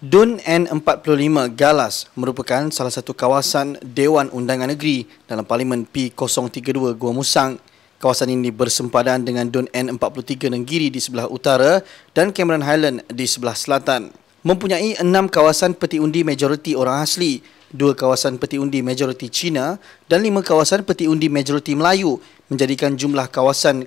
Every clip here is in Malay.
Dun N45 Galas merupakan salah satu kawasan Dewan Undangan Negeri dalam Parlimen P032 Gua Musang. Kawasan ini bersempadan dengan Dun N43 Nenggiri di sebelah utara dan Cameron Highland di sebelah selatan. Mempunyai enam kawasan peti undi majoriti orang asli, dua kawasan peti undi majoriti Cina dan lima kawasan peti undi majoriti Melayu menjadikan jumlah kawasan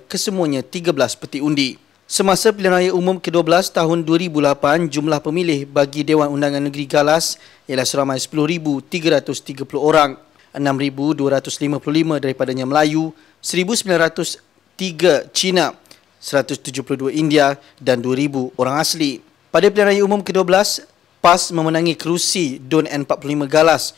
kesemuanya 13 peti undi. Semasa pilihan raya umum ke-12 tahun 2008, jumlah pemilih bagi Dewan Undangan Negeri Galas ialah seramai 10,330 orang. 6,255 daripadanya Melayu, 1,903 Cina, 172 India dan 2,000 orang asli. Pada pilihan raya umum ke-12, PAS memenangi kerusi DUN N45 Galas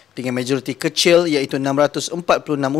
dengan majoriti kecil iaitu 646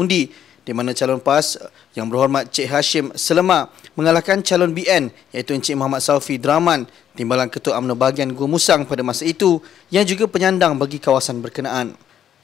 undi di mana calon PAS yang berhormat Cik Hashim Selema mengalahkan calon BN iaitu Encik Muhammad Saufi Draman timbalan Ketua UMNO bahagian Gua Musang pada masa itu yang juga penyandang bagi kawasan berkenaan.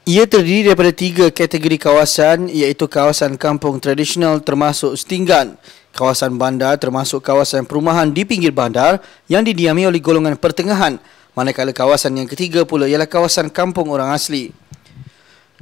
Ia terdiri daripada tiga kategori kawasan iaitu kawasan kampung tradisional termasuk Stinggan, kawasan bandar termasuk kawasan perumahan di pinggir bandar yang didiami oleh golongan pertengahan manakala kawasan yang ketiga pula ialah kawasan kampung orang asli.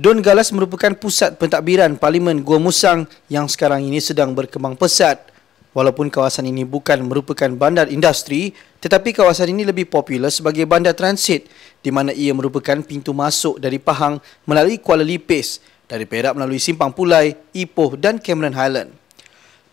Don Galas merupakan pusat pentadbiran Parlimen Gua Musang yang sekarang ini sedang berkembang pesat. Walaupun kawasan ini bukan merupakan bandar industri, tetapi kawasan ini lebih popular sebagai bandar transit di mana ia merupakan pintu masuk dari Pahang melalui Kuala Lipis, dari Perak melalui Simpang Pulai, Ipoh dan Cameron Highland.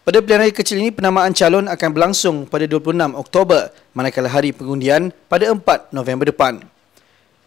Pada pilihan raya kecil ini, penamaan calon akan berlangsung pada 26 Oktober, manakala hari pengundian pada 4 November depan.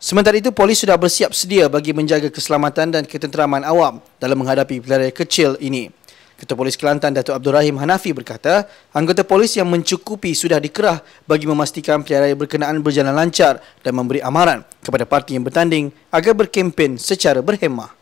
Sementara itu, polis sudah bersiap sedia bagi menjaga keselamatan dan ketenteraman awam dalam menghadapi pilihan kecil ini. Ketua Polis Kelantan Datuk Abdul Rahim Hanafi berkata, anggota polis yang mencukupi sudah dikerah bagi memastikan pilihan berkenaan berjalan lancar dan memberi amaran kepada parti yang bertanding agar berkempen secara berhemah.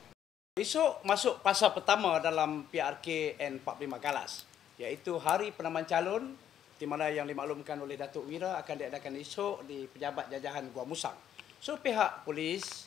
Esok masuk pasal pertama dalam PRK N45 Galas, iaitu hari penamaan calon di mana yang dimaklumkan oleh Datuk Wira akan diadakan esok di Pejabat Jajahan Gua Musang. So pihak polis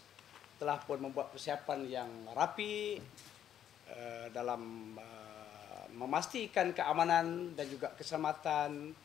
telah pun membuat persiapan yang rapi uh, dalam uh, memastikan keamanan dan juga keselamatan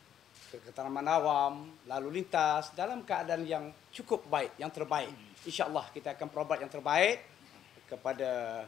keteraman awam, lalu lintas dalam keadaan yang cukup baik, yang terbaik. InsyaAllah kita akan perobat yang terbaik kepada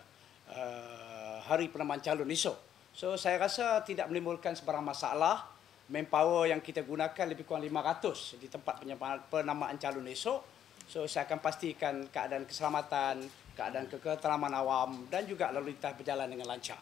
uh, hari penamaan calon esok. So saya rasa tidak menimbulkan sebarang masalah. Manpower yang kita gunakan lebih kurang 500 di tempat penamaan calon esok. So saya akan pastikan keadaan keselamatan, keadaan keketeraman awam dan juga lalu lintas berjalan dengan lancar.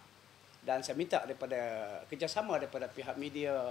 Dan saya minta daripada kerjasama daripada pihak media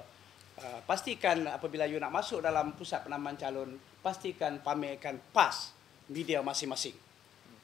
uh, pastikan apabila you nak masuk dalam pusat penamaan calon, pastikan pamerkan pas media masing-masing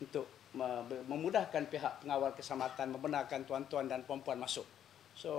untuk memudahkan pihak pengawal keselamatan membenarkan tuan-tuan dan puan-puan masuk. So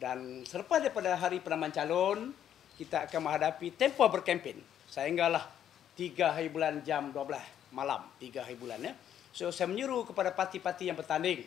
dan selepas daripada hari penamaan calon, kita akan menghadapi tempoh berkempen. Sehinggalah tiga hari bulan jam 12 malam tiga hari bulan ya. So saya menyuruh kepada parti-parti yang bertanding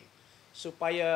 supaya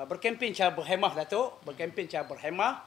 uh, berkempen cara berhemah Datuk, berkempen cara berhemah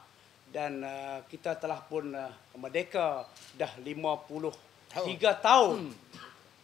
dan uh, kita telah pun uh, merdeka dah 53 tahun. Hmm.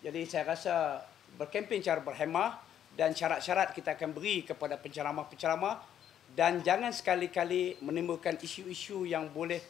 Jadi saya rasa berkempen cara berhemah dan syarat-syarat kita akan beri kepada penceramah-penceramah dan jangan sekali-kali menimbulkan isu-isu yang boleh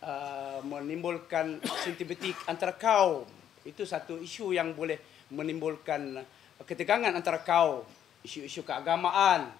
Uh, menimbulkan sentimentik antara kaum. Itu satu isu yang boleh menimbulkan ketegangan antara kaum. Isu-isu keagamaan.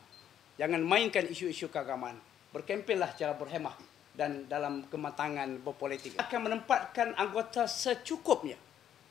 Jangan mainkan isu-isu keagamaan. Berkempenlah cara berhemah dan dalam kematangan berpolitik. Akan menempatkan anggota secukupnya.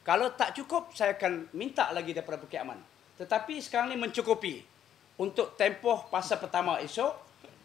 Kalau tak cukup, saya akan minta lagi daripada Bukit Aman. Tetapi sekarang ini mencukupi untuk tempoh pasal pertama esok,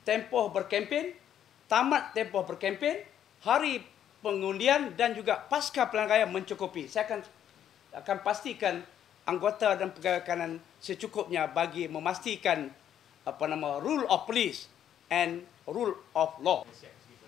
tempoh berkempen, tamat tempoh berkempen, hari pengundian dan juga pasca pilihan raya mencukupi. Saya akan akan pastikan anggota dan pegawai kanan secukupnya bagi memastikan apa nama rule of police and rule of law.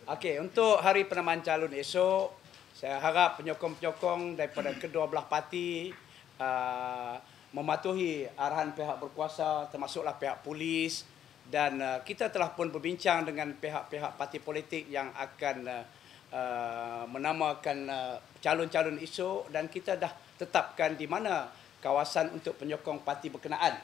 Okey, untuk hari penamaan calon esok, saya harap penyokong-penyokong daripada kedua belah parti uh, mematuhi arahan pihak berkuasa termasuklah pihak polis dan uh, kita telah pun berbincang dengan pihak-pihak parti politik yang akan uh, Uh, menamakan uh, calon-calon esok dan kita dah tetapkan di mana kawasan untuk penyokong parti berkenaan.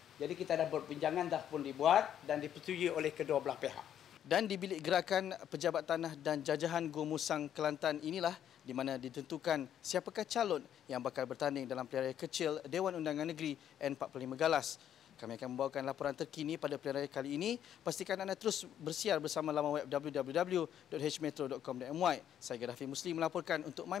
Jadi kita dah berbincangan dah pun dibuat dan dipersetujui oleh kedua belah pihak. Dan di bilik gerakan pejabat tanah dan jajahan Gomusang Kelantan inilah di mana ditentukan siapakah calon yang bakal bertanding dalam pilihan kecil Dewan Undangan Negeri N45 Galas. Kami akan membawakan laporan terkini pada pilihan raya kali ini. Pastikan anda terus bersiar bersama laman web www.hmetro.com.my. Saya Gaddafi Muslim melaporkan untuk My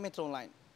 Metro Online.